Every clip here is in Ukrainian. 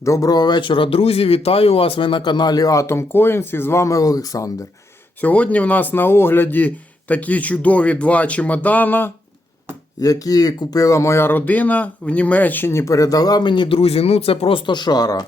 Доброго вечора, друзі! Вітаю вас! Ви на каналі Atom Coins і з вами Олександр. Сьогодні в нас на огляді такі чудові два чемодана, які купила моя родина в Німеччині, передала мені, друзі. Ну, це просто шара,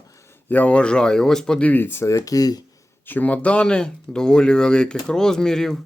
я вважаю. Ось подивіться, які чемодани доволі великих розмірів,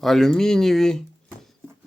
алюмінієві.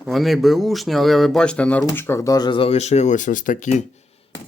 Вони беушні, але ви бачите, на ручках навіть залишилось ось такі,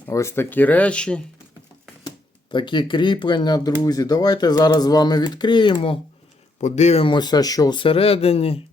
ось такі речі. Такі кріплення, друзі. Давайте зараз з вами відкриємо. Подивимося, що всередині.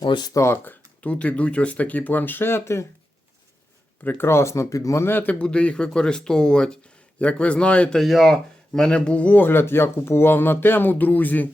Ось так. Тут йдуть ось такі планшети. Прекрасно під монети буде їх використовувати. Як ви знаєте, я, в мене був огляд, я купував на тему, друзі.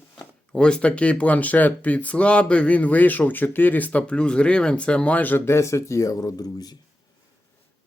Ось такий планшет під слаби. Він вийшов 400 плюс гривень. Це майже 10 євро, друзі.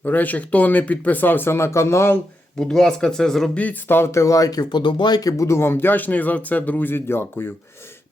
До речі, хто не підписався на канал, будь ласка, це зробіть. Ставте лайки, вподобайки. Буду вам вдячний за це, друзі. Дякую.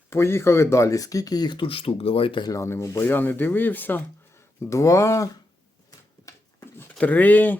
Поїхали далі. Скільки їх тут штук? Давайте глянемо, бо я не дивився. Два, три,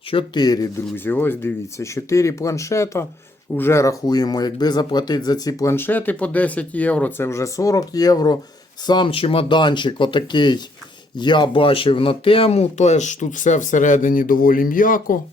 чотири, друзі. Ось дивіться. Чотири планшета. Уже рахуємо, якби заплатити за ці планшети по 10 євро, це вже 40 євро. Сам чемоданчик отакий я бачив на тему. Теж тут все всередині доволі м'яко.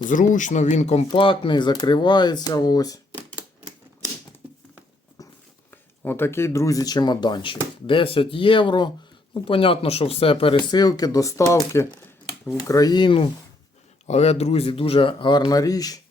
Зручно, він компактний, закривається. ось. Отакий, друзі, чемоданчик. 10 євро. Ну, понятно, що все пересилки, доставки в Україну. Але, друзі, дуже гарна річ.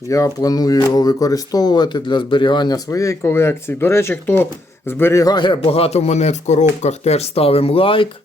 Я планую його використовувати для зберігання своєї колекції. До речі, хто зберігає багато монет в коробках, теж ставимо лайк.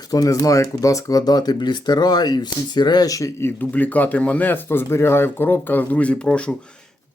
Хто не знає, куди складати блістера і всі ці речі, і дублікати монет, хто зберігає в коробках, друзі, прошу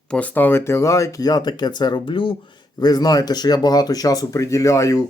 поставити лайк. Я таке це роблю. Ви знаєте, що я багато часу приділяю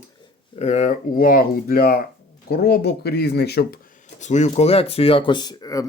е, увагу для коробок різних, щоб свою колекцію якось е,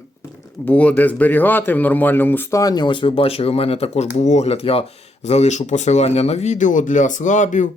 було де зберігати в нормальному стані. Ось ви бачили, у мене також був огляд. Я залишу посилання на відео для слабів.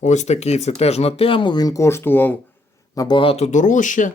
Ось такий це теж на тему. Він коштував набагато дорожче,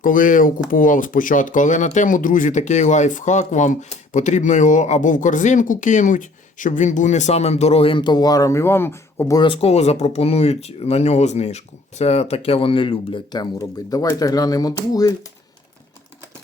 коли я його купував спочатку. Але на тему, друзі, такий лайфхак. Вам потрібно його або в корзинку кинути, щоб він був не самим дорогим товаром. І вам обов'язково запропонують на нього знижку. Це таке вони люблять тему робити. Давайте глянемо другий.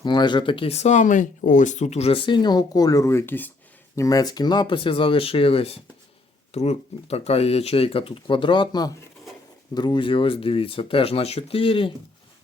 Майже такий самий. Ось тут уже синього кольору, якісь німецькі написи залишились. Така ячейка тут квадратна. Друзі, ось дивіться, теж на 4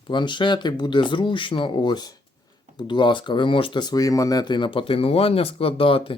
планшети, буде зручно. Ось, будь ласка, ви можете свої монети і на патинування складати.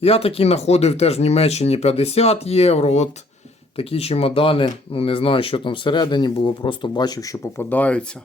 Я такі знаходив теж в Німеччині 50 євро. От такі чемодани, ну не знаю, що там всередині було, просто бачив, що попадаються.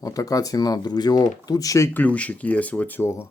Отака ціна, друзі. О, тут ще й ключик є оцього.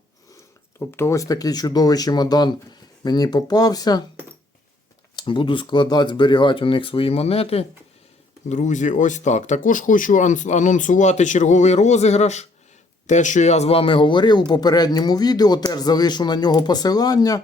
Тобто ось такий чудовий чемодан мені попався. Буду складати, зберігати у них свої монети. Друзі, ось так. Також хочу анонсувати черговий розіграш. Те, що я з вами говорив у попередньому відео, теж залишу на нього посилання.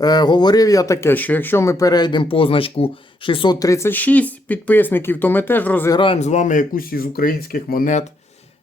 Е, говорив я таке, що якщо ми перейдемо позначку 636 підписників, то ми теж розіграємо з вами якусь із українських монет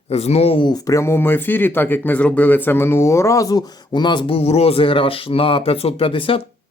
знову в прямому ефірі, так як ми зробили це минулого разу. У нас був розіграш на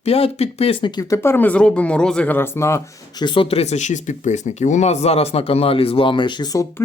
555 підписників. Тепер ми зробимо розіграш на 636 підписників. У нас зараз на каналі з вами 600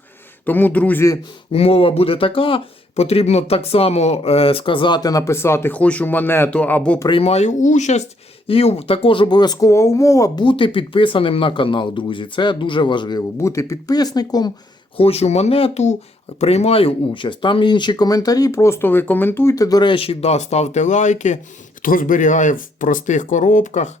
Тому, друзі, умова буде така. Потрібно так само е, сказати, написати Хочу монету або приймаю участь. І також обов'язкова умова бути підписаним на канал, друзі. Це дуже важливо. Бути підписником. Хочу монету, приймаю участь. Там інші коментарі, просто ви коментуйте, до речі, да, ставте лайки. Хто зберігає в простих коробках.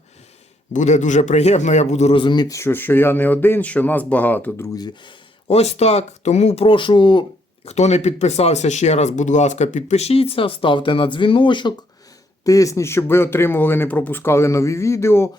Буде дуже приємно, я буду розуміти, що, що я не один, що нас багато, друзі. Ось так. Тому прошу, хто не підписався ще раз, будь ласка, підпишіться, ставте на дзвіночок, тисніть, щоб ви отримували, не пропускали нові відео.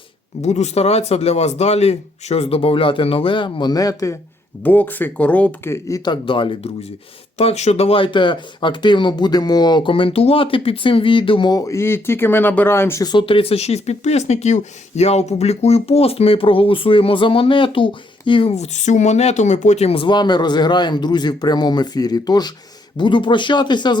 Буду старатися для вас далі щось додати нове, монети, бокси, коробки і так далі, друзі. Так що давайте активно будемо коментувати під цим відео. І тільки ми набираємо 636 підписників, я опублікую пост, ми проголосуємо за монету. І цю монету ми потім з вами розіграємо, друзі, в прямому ефірі. Тож Буду прощатися з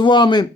вами.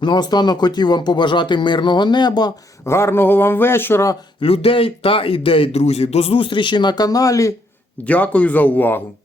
Наостанок хотів вам побажати мирного неба, гарного вам вечора, людей та ідей, друзі. До зустрічі на каналі. Дякую за увагу.